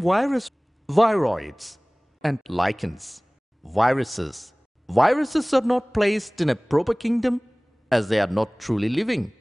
virus, viroids, and lichens. Viruses. Viruses are not placed in a proper kingdom as they are not truly living.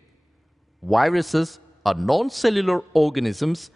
Viruses are non-cellular organisms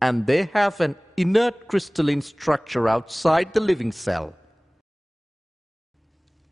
and they have an inert crystalline structure outside the living cell.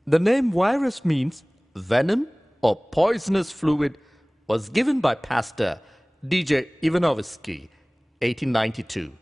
The name virus means venom or poisonous fluid was given by Pasteur D.J. Ivanovsky 1892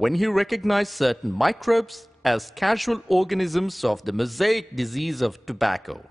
when he recognized certain microbes as casual organisms of the mosaic disease of tobacco.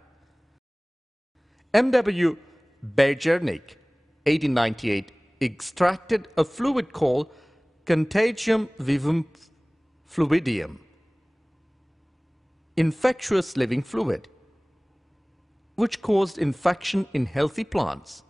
M.W. Beijerinck 1898 extracted a fluid called contagium vivum fluidium, infectious living fluid, which caused infection in healthy plants.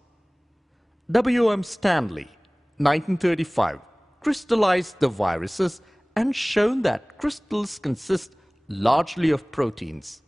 W. M. Stanley, 1935, crystallized the viruses and shown that crystals consist largely of proteins.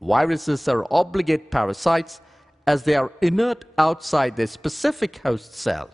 Viruses are obligate parasites as they are inert outside their specific host cell.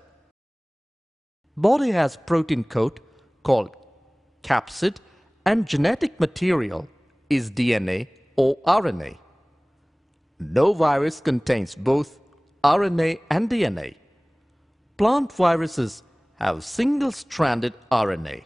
Body has protein coat called capsid and genetic material is DNA or RNA. No virus contains both RNA and DNA. Plant viruses have single-stranded RNA.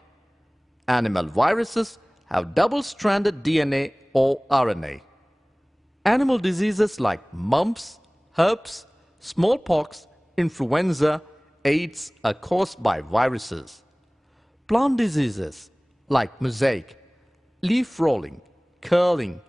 Animal viruses have double-stranded DNA or RNA. Animal diseases like mumps, herpes, smallpox, influenza, AIDS are caused by viruses. Plant diseases like mosaic, leaf rolling, curling,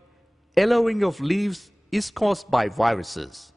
yellowing of leaves is caused by viruses.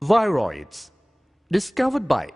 Viroids, discovered by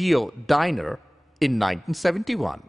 T.O. Diener in 1971.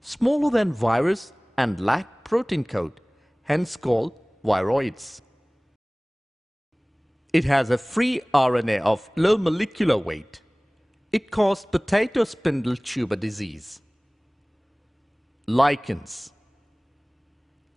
Smaller than virus and lack protein coat, hence called viroids. It has a free RNA of low molecular weight. It caused potato spindle tuber disease. Lichens.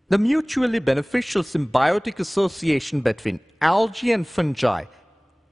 The mutually beneficial symbiotic association between algae and fungi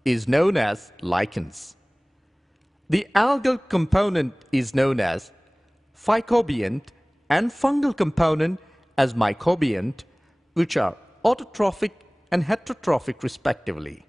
is known as lichens. The algal component is known as phycobiont and fungal component as mycobiont, which are autotrophic and heterotrophic respectively.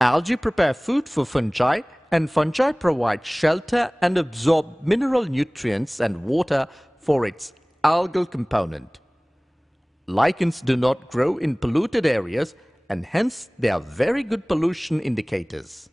Algae prepare food for fungi and fungi provide shelter and absorb mineral nutrients and water for its algal component. Lichens do not grow in polluted areas and hence they are very good pollution indicators.